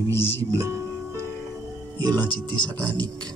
visible et l'entité satanique.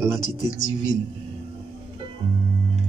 L'entité divine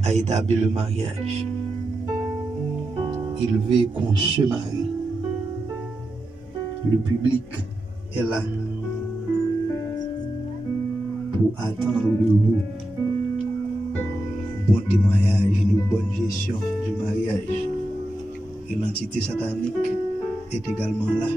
a établi le mariage. Il veut qu'on se marie. Le public est là pour attendre de vous bon témoignage, une bonne gestion du mariage. et l'entité satanique est également là.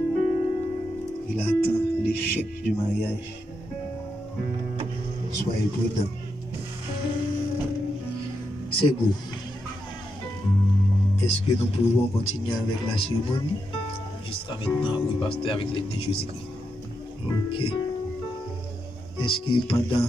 Il attend l'échec du mariage. Soyez prudent. C'est beau. Est-ce que nous pouvons continuer avec la cérémonie Jusqu'à maintenant, oui, pasteur, avec l'aide de Jésus-Christ. Ok. Est-ce que pendant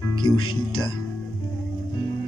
que Oshita,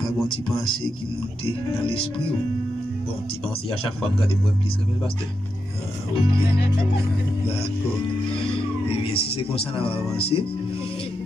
pas bon petit pensée qui montait dans l'esprit Bon, ti pansi a chak fwa m gade mwen plis remel baste. Ah, ok. D'akor. E eh bien, si se konsan la va avanse.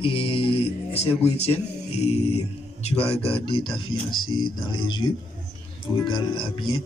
E, Sergo Etienne, e, tu va gade ta fiancé dan les yeux. Regale la bien.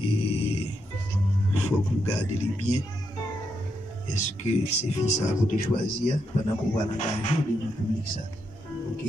E, fwa pou gade li bien. Eske se fi sa kote chwazi ya, panan pou wala gajou li nan publik sa. Ok?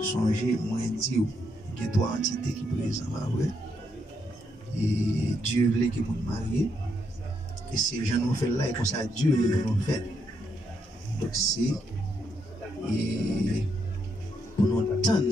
Sonje mwen di ou, gen to antite ki prezan va wè. E Diyo vle ki moun marye. E se jan nou fèl la, e kon sa Diyo vle ki moun fèl. Dok se, e pou nou tan,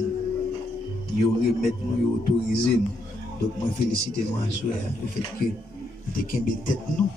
yo remet nou, yo otorize nou. Dok mwen felisite nou aswe, le fèt ke te kembe tèt nou.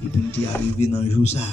E pou nou te arrive nan jou sa.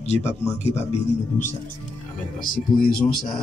Diyo pa pou manke, pa beni nou pou sa. Se pou rezon sa,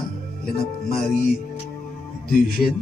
le nap marye de jen,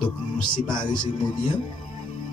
dok nou separe se moun diyan,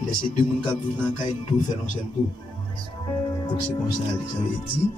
Laissez deux personnes qui vivent dans le cas nous faire un seul coup. Donc c'est comme ça, ça veut dire,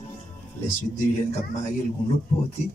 laissez deux jeunes qui mariés, ils ont l'autre portée,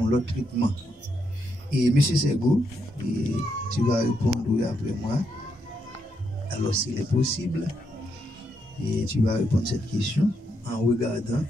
ont l'autre traitement. Et monsieur Sego, tu vas répondre après moi. Alors s'il est possible, et tu vas répondre à cette question en regardant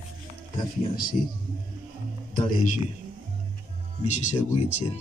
ta fiancée dans les yeux. Monsieur Sergou Etienne,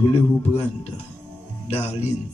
voulez-vous prendre Darlene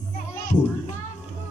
Paul?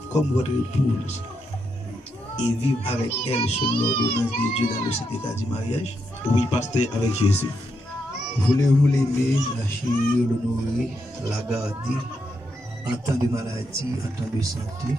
Comme votre épouse et vivre avec elle selon l'ordonnance de Dieu dans le cet état du mariage? Oui, pasteur, avec Jésus. Voulez-vous l'aimer, la chérir, l'honorer, la garder en temps de maladie, en temps de santé,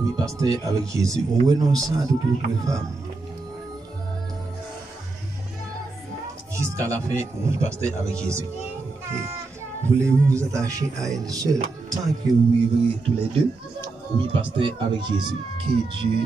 Oui, pasteur, avec Jésus. en renonçant à toute autre femme Jusqu'à la fin, oui, pasteur, avec Jésus. Voulez-vous vous attacher à elle seule tant que vous vivrez tous les deux? Oui, pasteur, avec Jésus. Que Dieu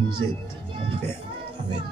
vous aide, mon frère. Amen.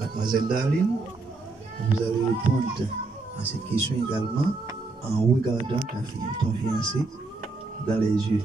Mademoiselle Darlene, vous allez répondre à cette question également en regardant ta fille, ton fiancé dans les yeux.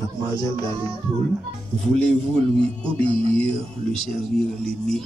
Mademoiselle Darlene Paul, voulez-vous lui obéir, le servir, l'aimer,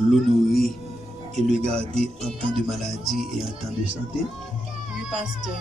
l'honorer? Et le garder en temps de maladie et en temps de santé Oui, pasteur.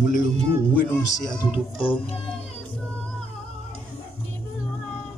Voulez-vous renoncer à tout homme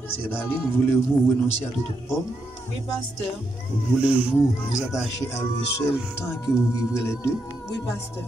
C'est Darlene, voulez-vous renoncer à tout homme Oui, pasteur. Voulez-vous vous attacher à lui seul tant que vous vivrez les deux? Oui, pasteur.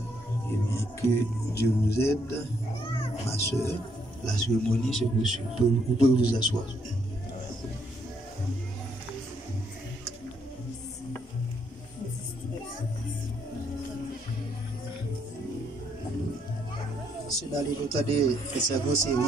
Eh bien, que Dieu vous aide, ma soeur. La cérémonie se poursuit. Vous pouvez vous asseoir.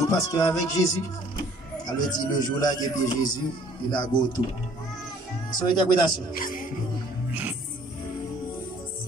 Parce qu'avec Jésus, dit le jour là, il y a bien Jésus, il a.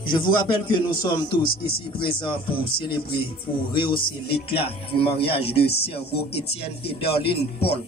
Je vous rappelle que nous sommes tous ici présents pour célébrer, pour rehausser l'éclat du mariage de Sergo, Étienne et Darlene Paul.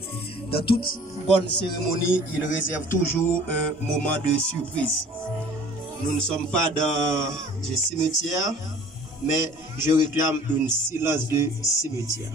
Dans toute bonne cérémonie, il réserve toujours un moment de surprise. Nous ne sommes pas dans un cimetière, mais je réclame un silence de cimetière.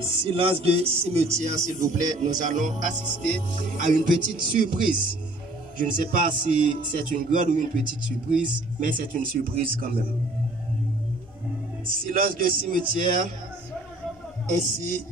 Silence de cimetière, s'il vous plaît. Nous allons assister à une petite surprise. Je ne sais pas si c'est une grande ou une petite surprise, mais c'est une surprise quand même. Silence de cimetière. Ainsi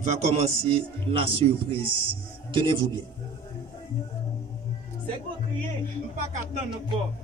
va commencer la surprise. Tenez-vous bien. C'est quoi crier ne pas attendre encore.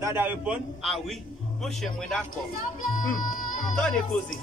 Dada répond Ah oui, Mwen chè mwen d'akor. Hmm, tan de koze,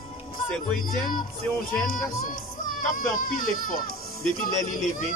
se gwe iten, se yon jen gason. Kap dan pil e for, depi lè li leve,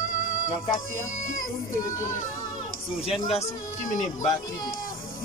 nan kate ya, ki un te retone. Se yon jen gason, ki mene bak li de.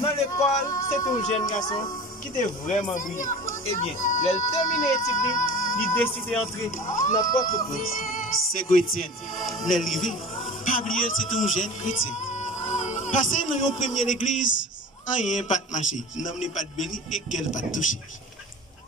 Nan l'ekol, se te yon jen gason, ki te vreman bouye. Ebyen, lè l'termine etib li, li deside entre nan pot le pos. Se gwe iten, lè li ve, pabliye se te yon jen kretien. Pase nan yon premye l'eglise, rien pas de marché, n'a pas de béni et qu'elle pas de toucher.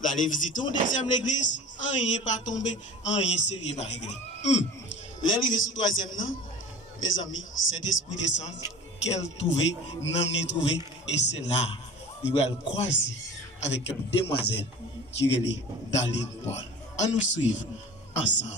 D'aller visiter une deuxième église, rien pas tombé, rien sérieux pas réglé. Hum. L'arrivée sur troisième non, mes amis, Saint-Esprit descend, qu'elle trouvait, n'a trouvé, et c'est là, il va le croiser avec une demoiselle qui est Daline Paul. On nous suivre ensemble.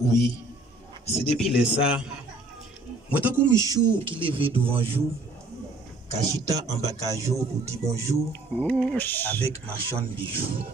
Oui, Se depi le sa, mwen tan kou michou ki leve douvanjou, kajita an bakajou ou di bonjou, avek machon bijou.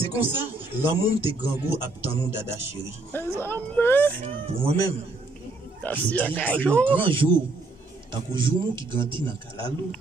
Se kon sa, lan moun te gangou ap tan nou dada chiri. Pou mwen men, jouti yon granjou, tan kou jou moun ki ganti nan kalalou.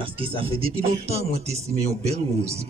Paske sa fe depi lontan mwen te sime yon bel wouz,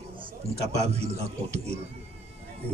mwen kapab vin renkontre lou.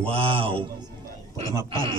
Waw! Pendant ma parole,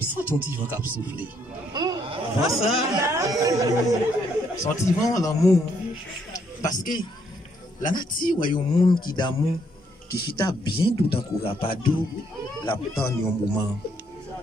sans ton petit vent qui a soufflé. Vois ça? Vent, l'amour. Parce que la nature, a un monde qui d'amour, qui chita bien tout en courant pas d'eau, la temps un moment.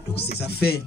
Donc c'est ça fait.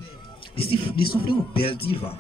De souffler un bel divan,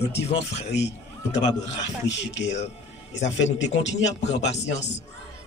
un divan frais, pour capable de rafraîchir. Et ça fait nous te continuer à prendre patience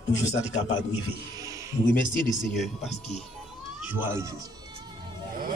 pour juste être capable de vivre. Nous remercier le Seigneur parce que je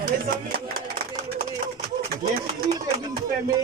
Le zami, le fili te vin feme,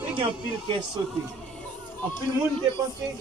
te gen pil ke sote. An pil moun depanse,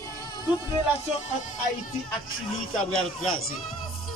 tout relasyon an Haiti ak Chili tabral krasi.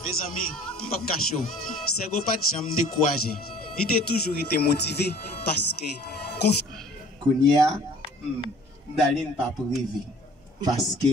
Le zami, mpap kachou, se go pat jam dekouaje. I te toujou ite motive, paske konfi... Konya, mdalin pa privi. Parce que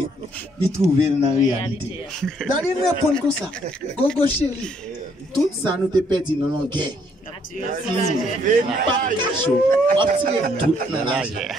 il trouvait dans la réalité. Daline répond comme ça. Gogo chéri, tout ça nous te perdu dans la guerre. Pas chaud. On tout dans la guerre.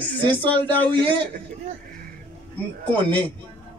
Ces soldats, oui, je connais,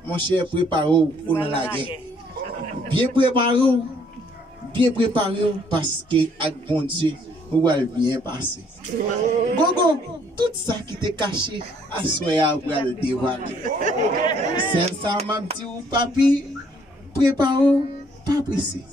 mon cher, préparé pour la guerre. Bien préparé, bien préparé parce que, avec bon Dieu, vous allez bien passer? Gogo, tout ça qui était caché, à vous allez le dévoiler. C'est ça, m'a dit, papi, préparez, pas pressé,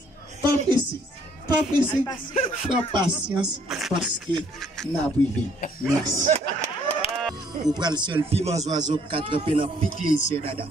pas pressé. Pas pressé, prends patience parce que n'a privé. Merci. Ou pral seul piment oiseau quatre pe nan pique ici dada.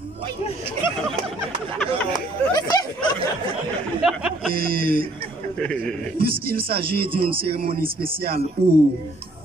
Et puisqu'il s'agit d'une cérémonie spéciale où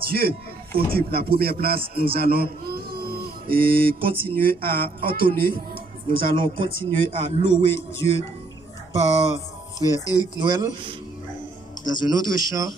Dieu occupe la première place, nous allons et continuer à entonner, nous allons continuer à louer Dieu par frère Eric Noël dans un autre chant,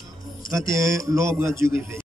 31, l'ombre du réveil.